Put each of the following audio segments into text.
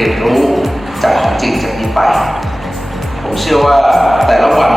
รียนรู้จากของจริงจากนี้ไป ผมเชื่อว่าแต่ละวัน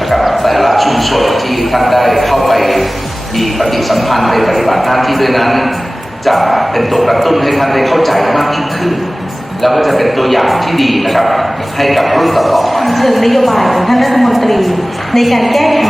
นะครับแต่ละชุมชนที่ท่านได้เข้าไปมีปฏิสัมพันธ์ในปฏิบัติหน้าที่ด้วยนั้น จะเป็นตัวกระตุ้นให้ท่านได้เข้าใจมากยิ่งขึ้น แล้วก็จะเป็นตัวอย่างที่ดีนะครับ ให้กับรุ่นต่อๆไปเชิงนโยบายของท่านรัฐมนตรี ในการแก้ไข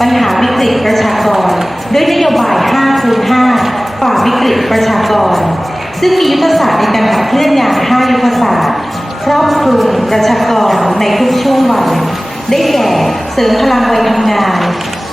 ปัญหาวิกฤตประชากร ด้วยนโยบาย 5 คูณ 5 ฝ่าวิกฤตประชากร ซึ่งมียุทธศาสตร์ในการขับเคลื่อนอย่าง 5 ยุทธศาสตร์ ครอบคลุมประชากรในทุกช่วงวัย ได้แก่เสริมพลังวัยทำงาน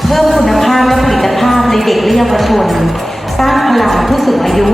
เพิ่มคุณภาพและผลิตภาพในเด็กและเยาวชน สร้างพลังผู้สูงอายุ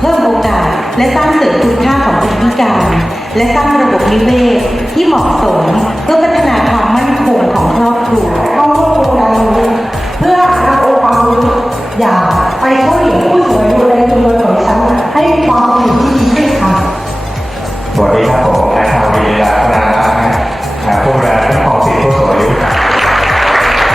เพิ่มโอกาส และสร้างเสริมคุณค่าของคนพิการ และสร้างระบบนิเวศที่เหมาะสมเพื่อพัฒนาความมั่นคงของครอบครัว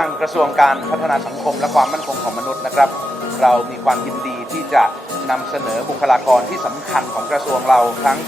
างกระทรวงการพัฒนาสังคมและความมั่นคงของมนุษย์นะครับ เรามีความยินดีที่จะนำเสนอบุคลากรที่สำคัญของกระทรวงเราทั้ง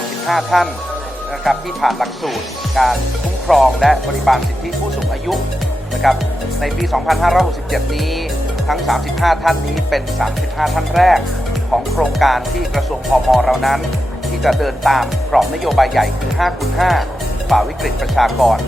35 ท่านนะครับที่ผ่านหลักสูตร การคุ้มครองและบริบาลสิทธิผู้สูงอายุนะครับในปี 2567 นี้ทั้ง 35 ท่านนี้เป็น 35 ท่านแรกของโครงการที่กระทรวงพมเรานั้น ที่จะเดินตามกรอบนโยบายใหญ่คือ5คูณ5ฝ่าวิกฤตประชากร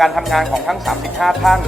การทำงานของทั้ง 35 ท่าน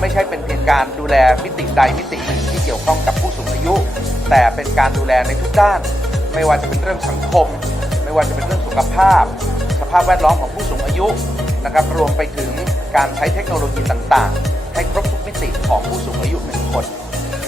ไม่ใช่เป็นเพียงการดูแลมิติใดมิติหนึ่งที่เกี่ยวข้องกับผู้สูงอายุ แต่เป็นการดูแลในทุกด้าน ไม่ว่าจะเป็นเรื่องสังคม ไม่ว่าจะเป็นเรื่องสุขภาพ สภาพแวดล้อมของผู้สูงอายุนะครับรวมไปถึงการใช้เทคโนโลยีต่างๆ ให้ครบทุกมิติของผู้สูงอายุหนึ่งคน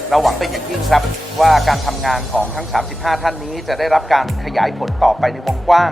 เราหวังเป็นอย่างยิ่งครับว่าการทำงานของทั้ง 35 ท่านนี้จะได้รับการขยายผลต่อไปในวงกว้าง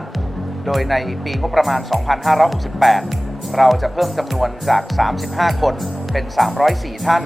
โดยในปีงบประมาณ 2568 เราจะเพิ่มจำนวนจาก 35 คนเป็น 304 ท่าน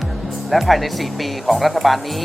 และภายใน 4 ปีของรัฐบาลนี้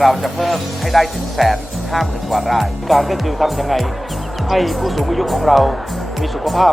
เราจะเพิ่มให้ได้ถึงแสนห้าหมื่นกว่าราย การก็คือทำยังไงให้ผู้สูงอายุของเรามีสุขภาพ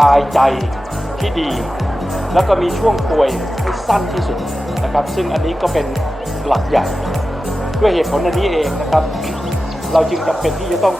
กายใจที่ดี แล้วก็มีช่วงป่วยให้สั้นที่สุดนะครับ ซึ่งอันนี้ก็เป็นหลักใหญ่ ด้วยเหตุผลอันนี้เองนะครับ เราจึงจำเป็นที่จะต้อง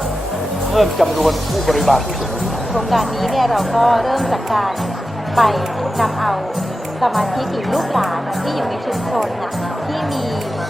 เพิ่มจำนวนผู้บริบาลผู้สูงอายุ โครงการนี้เนี่ยเราก็เริ่มจากการไปนำเอาสมาชิกหรือลูกหลานที่อยู่ในชุมชนน่ะที่มี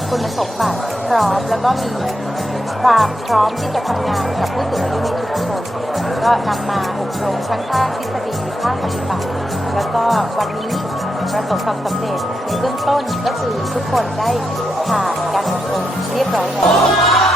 คุณสมบัติพร้อมแล้วก็มีความพร้อมที่จะทำงานกับผู้สูงอายุในชุมชนก็นำมาอบรมทั้งภาคทฤษฎีภาคปฏิบัติ แล้วก็วันนี้ประสบความสำเร็จในเบื้องต้นก็คือทุกคนได้ผ่านการอบรมเรียบร้อยแล้ว